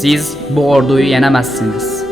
Siz bu orduyu yenemezsiniz.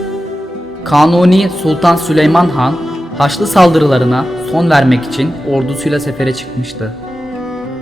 Kanuni Sultan Süleyman Han Haçlı saldırılarına son vermek için ordusuyla sefere çıkmıştı.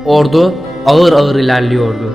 Ordu ağır ağır ilerliyordu.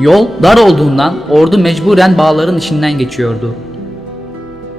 Yol dar olduğundan ordu mecburen bağların içinden geçiyordu.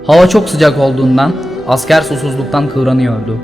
Hava çok sıcak olduğundan asker susuzluktan kıvranıyordu.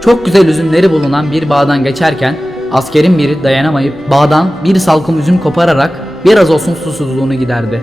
Çok güzel üzümleri bulunan bir bağdan geçerken askerin biri dayanamayıp bağdan bir salkım üzüm kopararak biraz olsun susuzluğunu giderdi.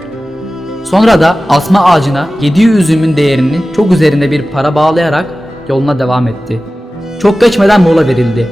Sonra da asma ağacına yediği üzümün değerinin çok üzerinde bir para bağlayarak yoluna devam etti. Çok geçmeden mola verildi.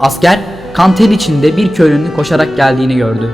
Asker kan içinde bir köylünün koşarak geldiğini gördü.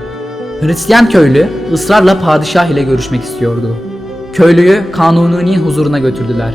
Hristiyan köylü ısrarla padişah ile görüşmek istiyordu. Köylüyü Kanuni'nin huzuruna götürdüler.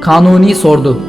Kanuni sordu.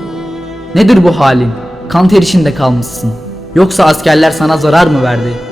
Nedir bu halin? Kan ter içinde kalmışsın. Yoksa askerler sana zarar mı verdi?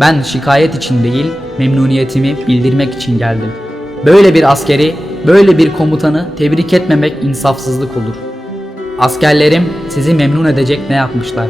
Ben şikayet için değil, memnuniyetimi bildirmek için geldim. Böyle bir askeri, böyle bir komutanı tebrik etmemek insafsızlık olur. Askerlerim sizi memnun edecek ne yapmışlar?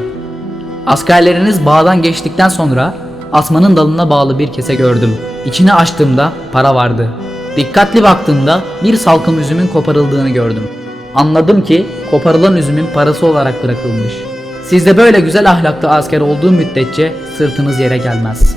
Askerleriniz bağdan geçtikten sonra asmanın dalına bağlı bir kese gördüm. İçini açtığımda para vardı. Dikkatli baktığımda bir salkım üzümün koparıldığını gördüm. Anladım ki koparılan üzümün parası olarak bırakılmış. Siz de böyle güzel ahlaklı asker olduğu müddetçe sırtınız yere gelmez.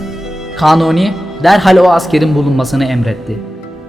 Kanuni derhal o askerin bulunmasını emretti.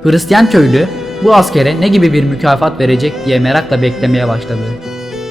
Hristiyan köylü bu askere ne gibi bir mükafat verecek diye merakla beklemeye başladı.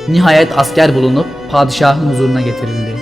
Nihayet asker bulunup padişahın huzuruna getirildi.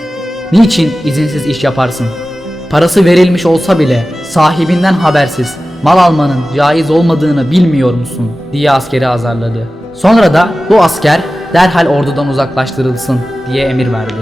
Niçin izinsiz iş yaparsın? Parası verilmiş olsa bile sahibinden habersiz mal almanın caiz olmadığını bilmiyor musun diye askeri azarladı. Sonra da bu asker derhal ordudan uzaklaştırılsın diye emir verdi.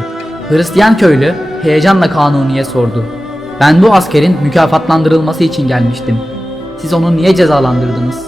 Hristiyan köylü heyecanla Kanuni'ye sordu. Ben bu askerin mükafatlandırılması için gelmiştim. Siz onu niye cezalandırdınız?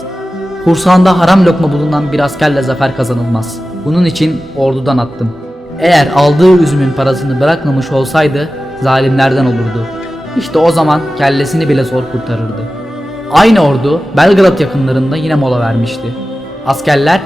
Kursağında haram lokma bulunan bir askerle zafer kazanılmaz. Bunun için ordudan attım. Eğer aldığı üzümün parasını bırakmamış olsaydı zalimlerden olurdu. İşte o zaman kellesini bile zor kurtarırdı. Aynı ordu Belgrad yakınlarında yine mola vermişti. Askerler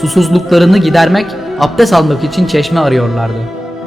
susuzluklarını gidermek, abdest almak için çeşme arıyorlardı.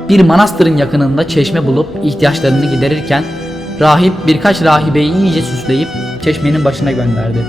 Bir manastırın yakınında çeşme bulup ihtiyaçlarını giderirken rahip birkaç rahibeyi iyice süsleyip çeşmenin başına gönderdi.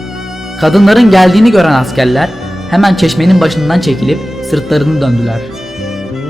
Kadınların geldiğini gören askerler hemen çeşmenin başından çekilip sırtlarını döndüler.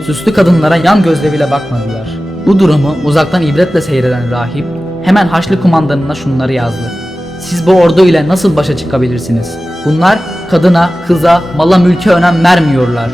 Süslü kadınlara yan gözle bile bakmadılar. Bu durumu uzaktan ibretle seyreden rahip hemen Haçlı kumandanına şunları yazdı. Siz bu ordu ile nasıl başa çıkabilirsiniz? Bunlar kadına, kıza, mala mülke önem vermiyorlar.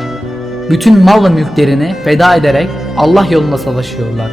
Bütün mal ve mülklerini feda ederek Allah yolunda savaşıyorlar.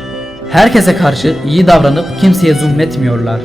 Herkese karşı iyi davranıp kimseye zulmetmiyorlar.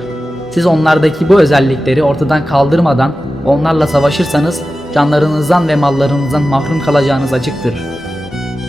Siz onlardaki bu özellikleri ortadan kaldırmadan onlarla savaşırsanız canlarınızdan ve mallarınızdan mahrum kalacağınız açıktır.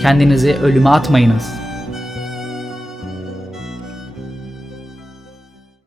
Kendinizi ölüme atmayınız.''